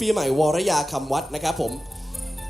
ปีใหม่วรยาคำวัดนะครับผม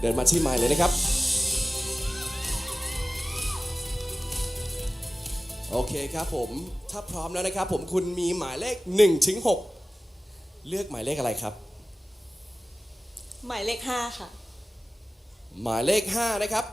เดินมาที่ไมค์เลยนะครับ โอเคครับผมถ้าพร้อมแล้วนะครับผมคุณมีหมายเลข1ถึง6เลือกหมายเลขอะไรครับ หมายเลขห้าค่ะ หมายเลข 5 นะครับ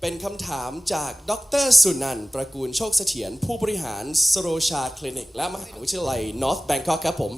เป็นคำถามจากดรสุนันท์ตระกูลโชคเสถียรผู้บริหารสโรชาคลินิก และมหาวิทยาลัย North Bangkok ครับผม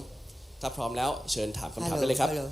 ถ้าพร้อมแล้วเชิญถามคำถามได้เลยครับ ฮัลโห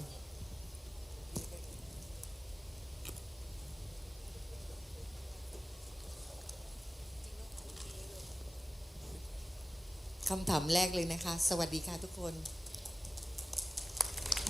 คำถามแรกเลยนะคะ สวัสดีค่ะทุกคน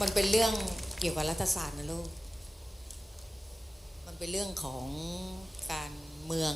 มันเป็นเรื่องเกี่ยวกับรัฐศาสตร์นะลูก มันเป็นเรื่องของการเมือง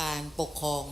การปกครอง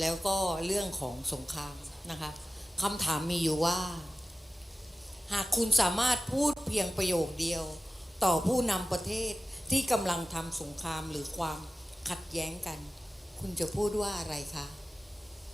แล้วก็เรื่องของสงครามนะคะคำถามมีอยู่ว่า หากคุณสามารถพูดเพียงประโยคเดียว ต่อผู้นำประเทศที่กำลังทำสงครามหรือความขัดแย้งกัน คุณจะพูดว่าอะไรคะ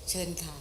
เชิญค่ะ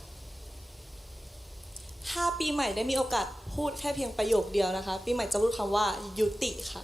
ถ้าปีใหม่ได้มีโอกาสพูดแค่เพียงประโยคเดียวนะคะ ปีใหม่จะพูดคำว่า ยุติค่ะ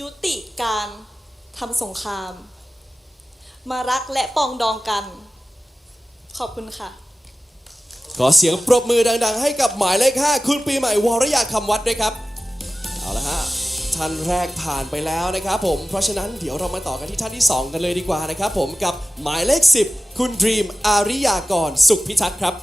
ยุติการทำสงคราม มารักและปองดองกัน ขอบคุณค่ะ ขอเสียงปรบมือดัง ๆ ให้กับหมายเลข5คุณปีใหม่วรยาคำวัดด้วยครับ เอาละฮะท่านแรกผ่านไปแล้วนะครับผม เพราะฉะนั้นเดี๋ยวเรามาต่อกันที่ท่านที่ 2 กันเลยดีกว่านะครับผมกับหมายเลข 10 คุณดรีมอาริยากรสุขพิทักษ์ครับ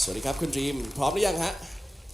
สวัสดีครับคุณดรีม พร้อมหรือยังฮะ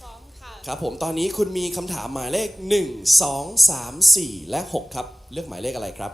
พร้อมค่ะ ครับผมตอนนี้คุณมีคำถามหมายเลข 1 2 3 4 และ 6 ครับ เลือกหมายเลขอะไรครับ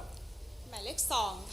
หมายเลขสอง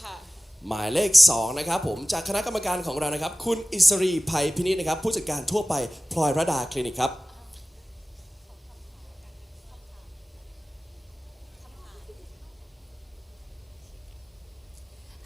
ค่ะ หมายเลข 2 นะครับผมจากคณะกรรมการของเรานะครับ คุณอิสรีภัยพินิจนะครับ ผู้จัดการทั่วไปพลอยระดาคลินิกครับ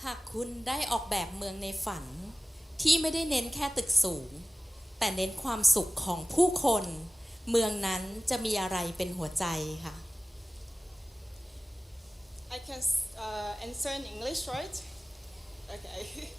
หากคุณได้ออกแบบเมืองในฝัน ที่ไม่ได้เน้นแค่ตึกสูง แต่เน้นความสุขของผู้คน เมืองนั้นจะมีอะไรเป็นหัวใจค่ะ I can uh, answer in English right okay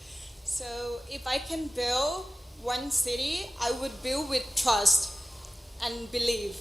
so if I can build one city I would build with trust and belief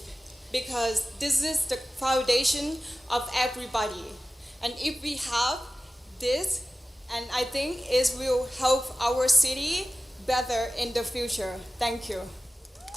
because this is the foundation of everybody and if we have this and I think it will help our city better in the future thank you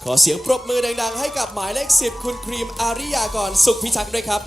ขอเสียงปรบมือดังๆ ให้กับหมายเลข 10 คุณครีมอาริยากรสุขพิทักษ์ด้วยครับ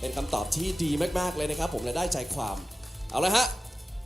เป็นคำตอบที่ดีมากๆเลยนะครับ ผมและได้ใจความ เอาละฮะ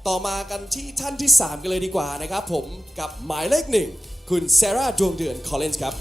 ต่อมากันที่ท่านที่ 3 กันเลยดีกว่านะครับผมกับหมายเลขหนึ่งคุณเซราดวงเดือนคอลเลนส์ครับ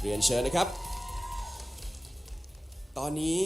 เรียนเชิญนะครับ ตอนนี้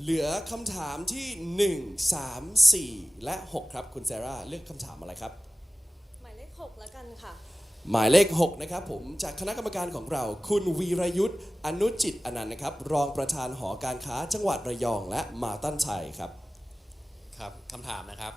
เหลือคำถามที่ 1 3 4 และ 6 ครับ คุณเซราเลือกคำถามอะไรครับ หมายเลข6แล้วกันค่ะ หมายเลข 6 นะครับผมจากคณะกรรมการของเรา คุณวีรยุทธ์อนุจิตอนันต์นะครับ รองประธานหอการค้าจังหวัดระยองและมาตั้นชัยครับ ครับคำถามนะครับ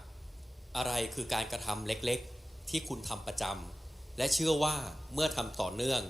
อะไรคือการกระทำเล็กๆ ที่คุณทำประจำและเชื่อว่าเมื่อทำต่อเนื่อง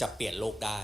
จะเปลี่ยนโลกได้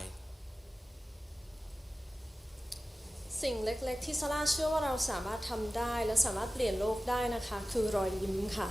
สิ่งเล็กๆ ที่ซาร่าเชื่อว่าเราสามารถทำได้ และสามารถเปลี่ยนโลกได้นะคะ คือรอยยิ้มค่ะ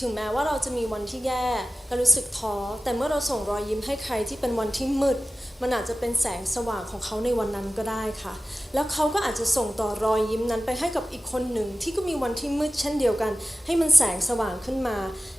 ถึงแม้ว่าเราจะมีวันที่แย่และรู้สึกท้อ แต่เมื่อเราส่งรอยยิ้มให้ใครที่เป็นวันที่มืด มันอาจจะเป็นแสงสว่างของเขาในวันนั้นก็ได้ค่ะ แล้วเขาก็อาจจะส่งต่อรอยยิ้มนั้นไปให้กับอีกคนหนึ่งที่ก็มีวันที่มืดเช่นเดียวกัน ให้มันแสงสว่างขึ้นมา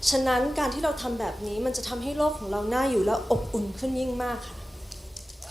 ฉะนั้นการที่เราทำแบบนี้มันจะทำให้โลกของเราน่าอยู่และอบอุ่นขึ้นยิ่งมากค่ะ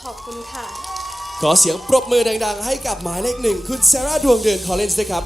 ขอบคุณค่ะ ขอเสียงปรบมือดัง ๆ ให้กับหมายเลขหนึ่งคุณเซร่าดวงเดือนคอลเลนส์ด้วยครับ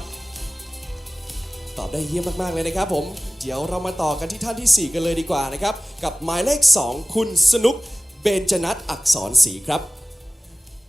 ตอบได้เยี่ยมมากๆเลยนะครับผม เดี๋ยวเรามาต่อกันที่ท่านทีสี่ 4 กันเลยดีกว่านะครับ กับหมายเลข 2 คุณสนุกเบญจนัทอักษรศรีครับ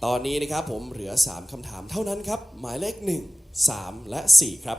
ตอนนี้นะครับผมเหลือ 3คำถามเท่านั้นครับ หมายเลข 1 3 และ 4 ครับ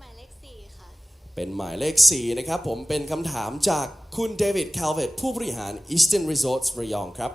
หมายเลขสี่ค่ะ เป็นหมายเลข 4 นะครับผมเป็นคำถามจากคุณเดวิดคาลเวตผู้บริหาร Eastern Resorts ระยองครับ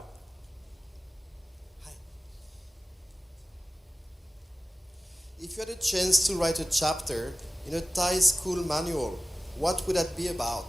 If you had a chance to write a chapter in a Thai school manual, what would that be about?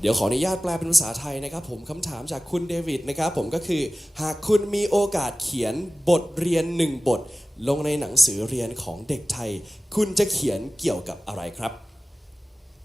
เดี๋ยวขออนุญาตแปลเป็นภาษาไทยนะครับ ผมคำถามจากคุณเดวิดนะครับ ผมก็คือ หากคุณมีโอกาสเขียนบทเรียนหนึ่งบท ลงในหนังสือเรียนของเด็กไทย คุณจะเขียนเกี่ยวกับอะไรครับ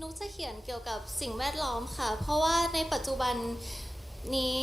นุกจะเขียนเกี่ยวกับสิ่งแวดล้อมค่ะ เพราะว่าในปัจจุบันนี้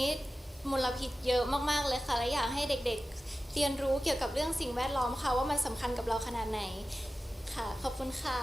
มลพิษเยอะมากๆเลยค่ะ และอยากให้เด็กๆ เรียนรู้เกี่ยวกับเรื่องสิ่งแวดล้อมค่ะ ว่ามันสำคัญกับเราขนาดไหนค่ะ ขอบคุณค่ะ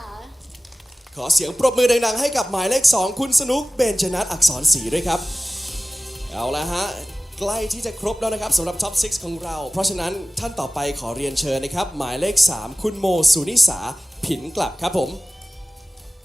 ขอเสียงปรบมือดังๆ ให้กับหมายเลข 2 คุณสนุกเบนชนัทอักษรศรีด้วยครับ เอาละฮะ ใกล้ที่จะครบแล้วนะครับสำหรับท็อป 6 ของเรา เพราะฉะนั้นท่านต่อไปขอเรียนเชิญนะครับ หมายเลข 3 คุณโมสุนิสาผินกลับครับผม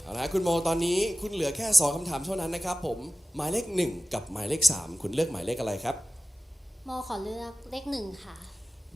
เอาละฮะคุณโมตอนนี้คุณเหลือแค่ 2คำถามเท่านั้นนะครับผมหมายเลข 1 กับหมายเลข 3 คุณเลือกหมายเลขอะไรครับ โมขอเลือกเลขหนึ่งค่ะ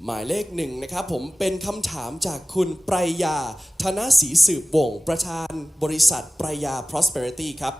หมายเลขหนึ่งนะครับผมเป็นคำถามจากคุณปรายยาธนศรีสืบวงศ์ประธานบริษัทปรายยา Prosperity ครับ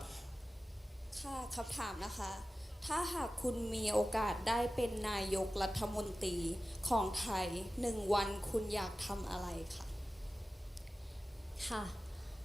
ค่ะคำถามนะคะ ถ้าหากคุณมีโอกาสได้เป็นนายกรัฐมนตรีของไทยหนึ่งวันคุณอยากทำอะไรคะค่ะ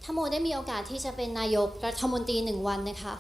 ถ้าโมได้มีโอกาสที่จะเป็นนายกรัฐมนตรีหนึ่งวันนะคะ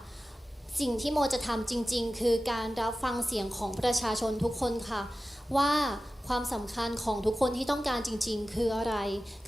สิ่งที่โมจะทำจริง ๆ คือการรับฟังเสียงของประชาชนทุกคนค่ะ ว่าความสำคัญของทุกคนที่ต้องการจริง ๆ คืออะไร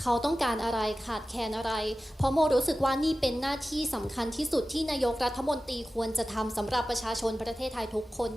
เขาต้องการอะไรขาดแคลนอะไร เพราะโมรู้สึกว่านี่เป็นหน้าที่สำคัญที่สุดที่นายกรัฐมนตรีควรจะทำสำหรับประชาชนประเทศไทยทุกคน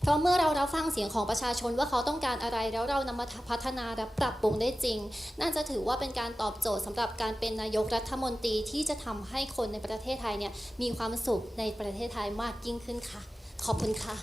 เพราะเมื่อเรารับฟังเสียงของประชาชนว่าเขาต้องการอะไรแล้วเรานำมาพัฒนาและปรับปรุงได้จริง น่าจะถือว่าเป็นการตอบโจทย์สำหรับการเป็นนายกรัฐมนตรีที่จะทำให้คนในประเทศไทยเนี่ยมีความสุขในประเทศไทยมากยิ่งขึ้นค่ะ ขอบคุณค่ะ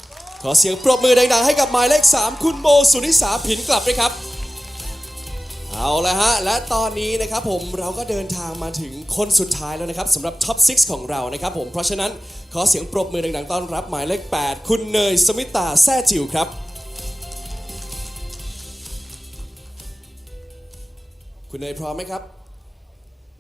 ขอเสียงปรบมือดังๆ ให้กับหมายเลข 3 คุณโมสุนิสาผินกลับด้วยครับ เอาละฮะ และตอนนี้นะครับผมเราก็เดินทางมาถึงคนสุดท้ายแล้วนะครับสำหรับท็อป 6 ของเรานะครับผม เพราะฉะนั้นขอเสียงปรบมือดังๆ ต้อนรับหมายเลข 8 คุณเนยสมิตาแซ่จิวครับ คุณเนยพร้อมไหมครับ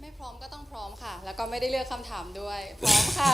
ไม่พร้อมก็ต้องพ ร้อมค่ะ แล้วก็ไม่ได้เลือกคำถามด้วย พร้อมค่ะ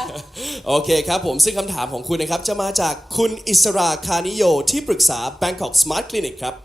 โอเคครับผมซึ่งคำถามของคุณนะครับ จะมาจากคุณอิสราคานิโยที่ปรึกษา Bangkok Smart Clinic ครับ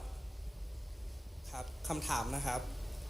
ครับคำถามนะครับ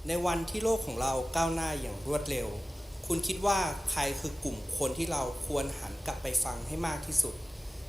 ในวันที่โลกของเราก้าวหน้าอย่างรวดเร็ว คุณคิดว่าใครคือกลุ่มคนที่เราควรหันกลับไปฟังให้มากที่สุด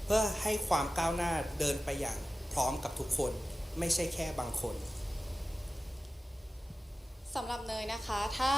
เพื่อให้ความก้าวหน้าเดินไปอย่างพร้อมกับทุกคน ไม่ใช่แค่บางคน สำหรับเนยนะคะ ถ้า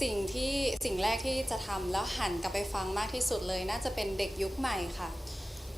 สิ่งที่สิ่งแรกที่จะทำแล้วหันกลับไปฟังมากที่สุดเลย น่าจะเป็นเด็กยุคใหม่ค่ะ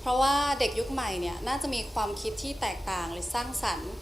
เพราะว่าเด็กยุคใหม่เนี่ยน่าจะมีความคิดที่แตกต่างหรือสร้างสรรค์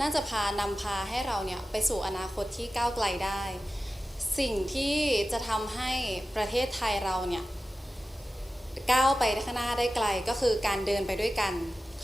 น่าจะพานำพาให้เราเนี่ยไปสู่อนาคตที่ก้าวไกลได้ สิ่งที่จะทำให้ประเทศไทยเราเนี่ยก้าวไปข้างหน้าได้ไกลก็คือการเดินไปด้วยกัน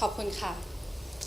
ขอบคุณค่ะ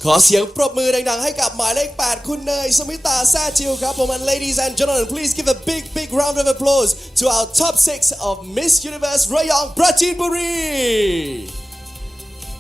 ขอเสียงปรบมือดังๆ ให้กับหมายเลข 8 คุณเนยสมิตาแซ่จิวครับผม and ladies and gentlemen please give a big big round of applause to our top 6 of Miss Universe Rayong Prachin Buri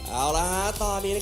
เอาละฮะตอนนี้